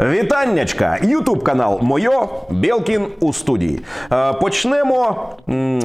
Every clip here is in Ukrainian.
Вітаннячка! Ютуб канал Мойо Білкін у студії. Е, Почнемо.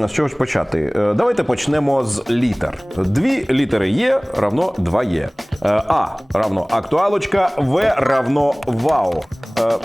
З чого ж почати? Е, Давайте почнемо з літер. Дві літери Є равно 2 Є. Е, А равно актуалочка, В равно вау.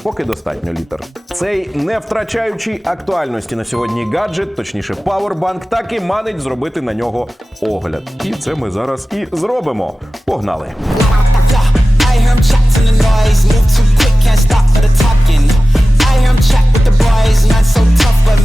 Поки достатньо літер. Цей не втрачаючий актуальності на сьогодні гаджет, точніше павербанк, так і манить зробити на нього огляд. І це ми зараз і зробимо. Погнали!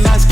nice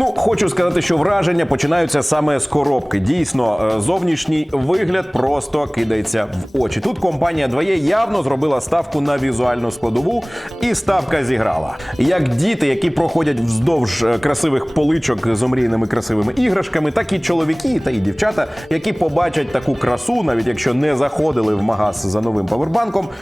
Ну, хочу сказати, що враження починаються саме з коробки. Дійсно, е, зовнішній вигляд просто кидається в очі. Тут компанія 2E явно зробила ставку на візуальну складову, і ставка зіграла. Як діти, які проходять вздовж е, красивих поличок з омріяними красивими іграшками, так і чоловіки та і дівчата, які побачать таку красу, навіть якщо не заходили в магаз за новим павербанком,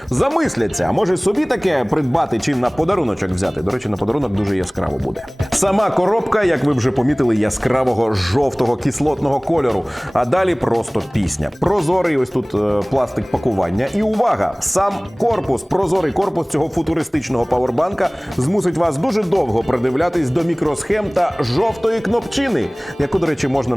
замисляться, а може собі таке придбати чи на подаруночок взяти. До речі, на подарунок дуже яскраво буде. Сама коробка, як ви вже помітили, яскравого жовтого кислотного кольору. А далі просто пісня. Прозорий ось тут е, пластик пакування. І увага! Сам корпус, прозорий корпус цього футуристичного павербанка змусить вас дуже довго придивлятись до мікросхем та жовтої кнопчини, яку, до речі, можна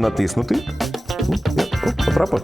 натиснути. Ну, Потрапив.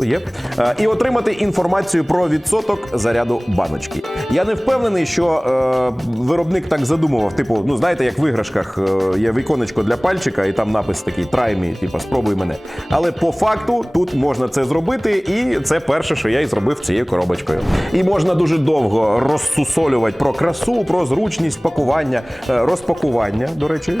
Є. Е, І отримати інформацію про відсоток заряду баночки. Я не впевнений, що е, виробник так задумував. Типу, ну знаєте, як в іграшках е, є віконечко для пальчика, і там напис такий «Try me», типу, спробуй мене. Але по факту тут можна це зробити, і це перше, що я і зробив цією коробочкою. І можна дуже довго розсусолювати про красу, про зручність пакування, е, розпакування. До речі,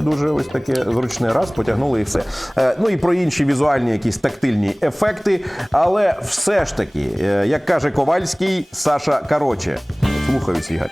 дуже ось таке зручне раз, потягнули і все. Е, Ну і про інші візуальні якісь тактильні ефекти. Але все ж таки, е, як каже Ковальський, Саша короче. Слухаюсь, Ігор.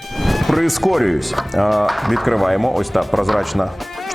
Прискорююсь. Відкриваємо ось та прозрачна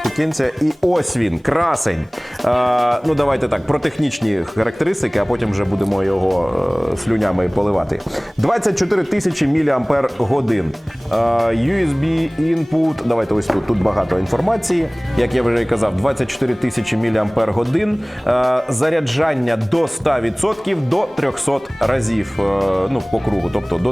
штукенця. І ось він, красень. Е, ну, давайте так, про технічні характеристики, а потім вже будемо його е, слюнями поливати. 24 тисячі міліампер годин. Е, USB input. Давайте ось тут. Тут багато інформації. Як я вже і казав, 24 тисячі міліампер годин. Е, заряджання до 100% до 300 разів. е, ну, по кругу. Тобто до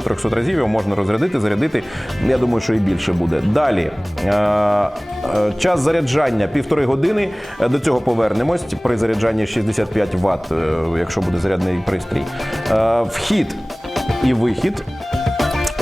300 разів його можна розрядити, зарядити. Я думаю, що і більше буде. Далі. Е, е, час заряджання півтори години. Е, До цього повернемось при заряджанні 65 Вт, е, якщо буде зарядний пристрій. Е, Вхід і вихід.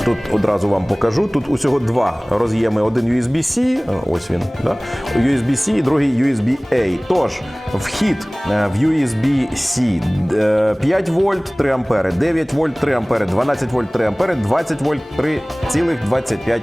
Тут одразу вам покажу. Тут усього два роз'єми: один USB-C, е, ось він, да? USB-C і другий USB-A. Тож, вхід е, в USB-C е, 5 вольт 3 ампери, 9 вольт 3 ампери, 12 вольт 3 ампери, 20 вольт 3,25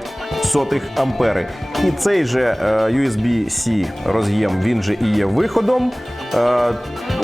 ампери. І цей же е, USB-C роз'єм, він же і є виходом. Е,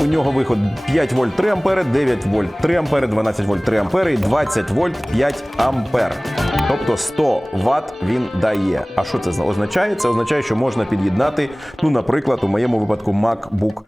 У нього виход 5 вольт 3 ампери, 9 вольт 3 ампери, 12 вольт 3 ампери і 20 вольт 5 ампер. Тобто 100 Вт він дає. А що це означає? Це означає, що можна під'єднати, ну, наприклад, у моєму випадку MacBook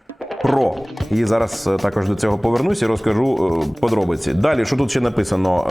Pro. І зараз е, також до цього повернусь і розкажу е, подробиці. Далі, що тут ще написано?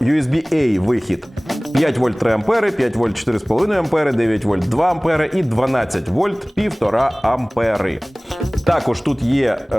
Е, USB-A вихід. 5 вольт 3 ампери, 5 вольт 4,5 ампери, 9 вольт 2 ампери і 12 вольт 1,5 ампери. Також тут є е,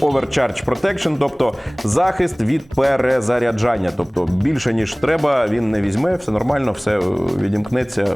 Overcharge Protection, тобто захист від перезаряджання. Тобто більше ніж треба, він не візьме, все нормально, все відімкнеться,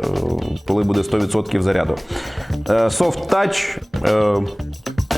коли буде 100% заряду. Е, Soft Touch. Е,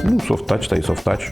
Ну, софт-тач та й софт-тач.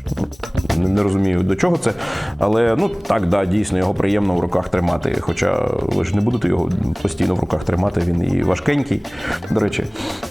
Не, не розумію до чого це. Але ну так, да, дійсно його приємно в руках тримати. Хоча ви ж не будете його постійно в руках тримати, він і важкенький, до речі.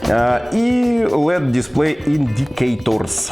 А, і LED Display Indicators.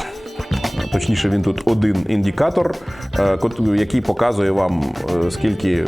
Точніше, він тут один індикатор, е, який показує вам, е, скільки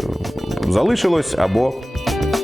залишилось або.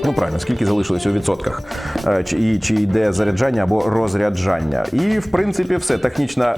Ну, правильно, скільки залишилось у відсотках, Е, і, чи йде заряджання або розряджання. І, в принципі, все. Технічна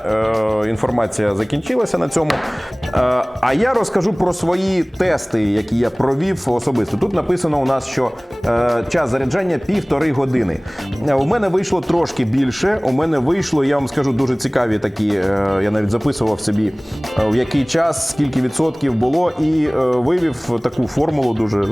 е, інформація закінчилася на цьому. Е, а я розкажу про свої тести, які я провів особисто. Тут написано у нас, що е, час заряджання півтори години. Е, У мене вийшло трошки більше. У мене вийшло, я вам скажу, дуже цікаві такі. я навіть записував собі, в який час, скільки відсотків було, і вивів таку формулу дуже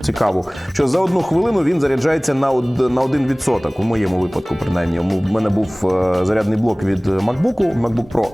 цікаву, що за одну хвилину він заряджається на од- на 1%, у моєму випадку, принаймні. У мене був зарядний блок від MacBook, MacBook Pro.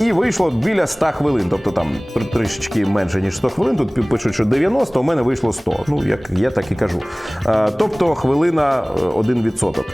І вийшло біля 100 хвилин, тобто там тр- трішечки менше, ніж 100 хвилин. Тут пишуть, що 90, у мене вийшло 100. Ну, як я так і кажу. Е, тобто хвилина е, 1%.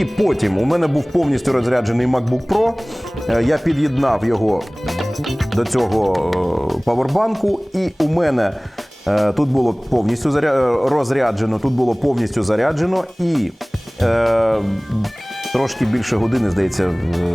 І потім у мене був повністю розряджений MacBook Pro. Е, я під'єднав його до цього е, павербанку, і у мене е, тут було повністю е, розряджено, тут було повністю заряджено і. Е, Трошки більше години, здається, е,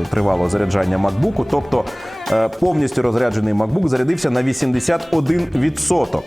тривало заряджання макбуку. тобто е, повністю розряджений макбук зарядився на 81%.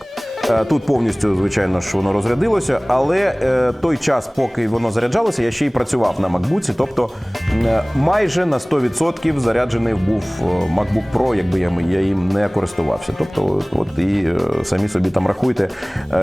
Е, Тут повністю, звичайно ж, воно розрядилося, але е, той час, поки воно заряджалося, я ще й працював на MacBook, тобто е, майже на 100% заряджений був MacBook Pro, якби я, їм не користувався. Тобто, от, і самі собі там рахуйте,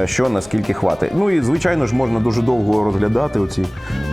що наскільки хватить. Ну і звичайно ж можна дуже довго розглядати оці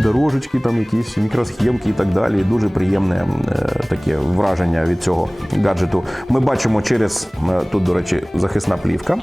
дорожечки, там якісь мікросхемки і так далі. Дуже приємне таке враження від цього гаджету. Ми бачимо через тут, до речі, захисна плівка.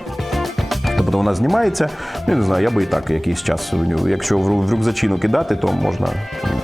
Тобто вона знімається. Ну, я не знаю, я би і так якийсь час, якщо в рюкзачину кидати, то можна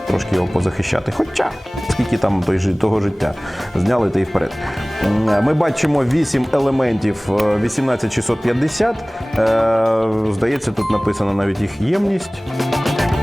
трошки його позахищати. Хоча, скільки там того життя зняли, та й вперед. Ми бачимо 8 елементів е, 18650. Е, Здається, тут написано навіть їх ємність.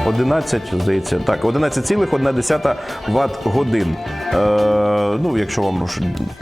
11, здається, так, 11,1 Вт годин. Е, ну, якщо вам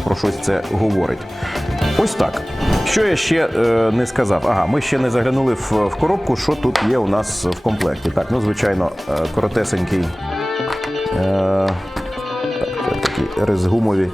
про щось це говорить. Ось так. Що я ще е, не сказав? Ага, ми ще не заглянули в, в коробку, що тут є у нас в комплекті. Так, ну звичайно, е, коротесенький. Е, так, такі резгумові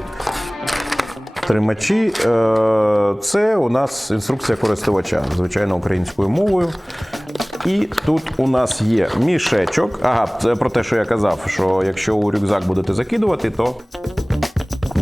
тримачі. Е, Це у нас інструкція користувача, звичайно, українською мовою. І тут у нас є мішечок. Ага, це про те, що я казав, що якщо у рюкзак будете закидувати, то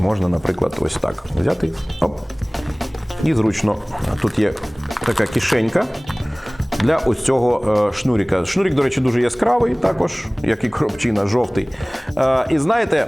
можна, наприклад, ось так взяти. Оп. І зручно. Тут є така кишенька для ось цього е, шнуріка. Шнурік, до речі, дуже яскравий, також, як і коробчина, жовтий. Е, і знаєте,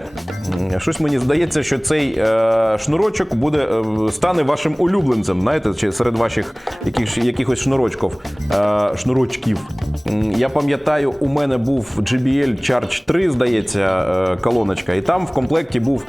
щось мені здається, що цей е, шнурочок буде стане вашим улюбленцем, знаєте, чи серед ваших яких, якихось шнурочків. Шнурочків. Я пам'ятаю, у мене був JBL Charge 3, здається, колоночка, і там в комплекті був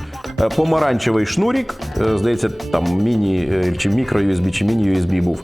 помаранчевий шнурік, здається, там міні чи мікро USB, чи міні USB був.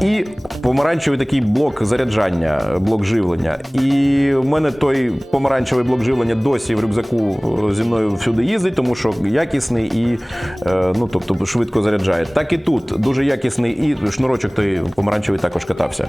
І помаранчевий такий блок заряджання, блок живлення. І в мене той помаранчевий блок живлення досі в рюкзаку е, зі мною всюди їздить, тому що якісний і е, ну, тобто швидко заряджає. Так і тут дуже якісний, і шнурочок той помаранчевий також катався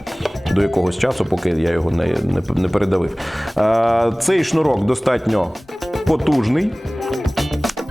до якогось часу, поки я його не, не, не передавив. Е, Цей шнурок достатньо потужний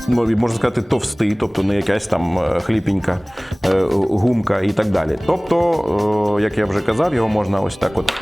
можна сказати, товстий, тобто не якась там е, хліпенька е, гумка і так далі. Тобто, е, як я вже казав, його можна ось так от.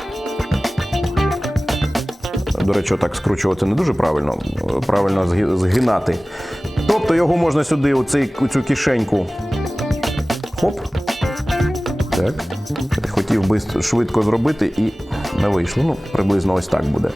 До речі, отак скручувати не дуже правильно, правильно згинати. Тобто його можна сюди, у цю кишеньку. Хоп. Так. Хотів би швидко зробити і не вийшло. Ну, приблизно ось так буде.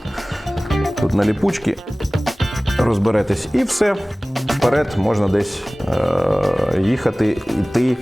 Тут на ліпучки розберетесь і все. Вперед можна десь е- їхати, йти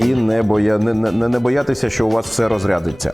і не, боя... не, не, не боятися, що у вас все розрядиться.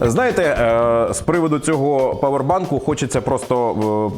Знаєте, е, з приводу цього павербанку хочеться просто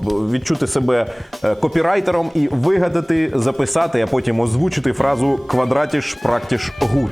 е, відчути себе е, копірайтером і вигадати, записати, а потім озвучити фразу квадратіш практіш гуд.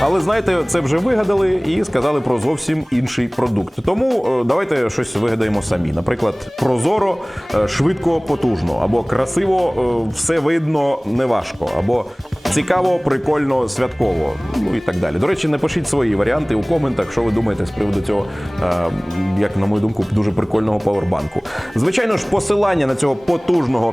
Але знаєте, це вже вигадали і сказали про зовсім інший продукт. Тому е, давайте щось вигадаємо самі. Наприклад, прозоро, е, швидко, потужно, або красиво, е, все видно, неважко, або цікаво, прикольно, святково. Ну і так далі. До речі, напишіть свої варіанти у коментах, що ви думаєте з приводу цього, е, як на мою думку, дуже прикольного павербанку. Звичайно ж, посилання на цього потужного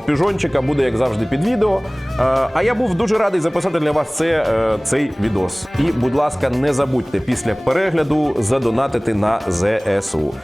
піжончика буде, як завжди, під відео. Е, А я був дуже радий записати для вас це, е, цей відос. І, будь ласка, не забудьте після перегляду задонатити на ЗСУ.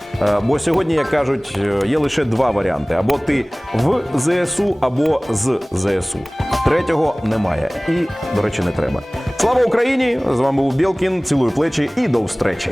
Бо сьогодні, як кажуть, є лише два варіанти: або ти в ЗСУ, або з ЗСУ. Третього немає. І, до речі, не треба. Слава Україні! З вами був Білкін. Цілую плечі і до встречі.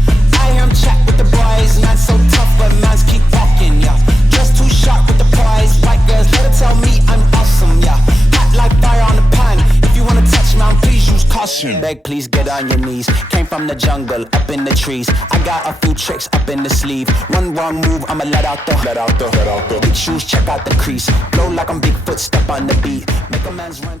Caution. Beg, please get on your knees. Came from the jungle, up in the trees. I got a few tricks up in the sleeve. One wrong move, I'ma let out the, let out the, let out the. Big shoes, check out the crease. Blow like I'm Bigfoot, step on the beat. Make a man's run.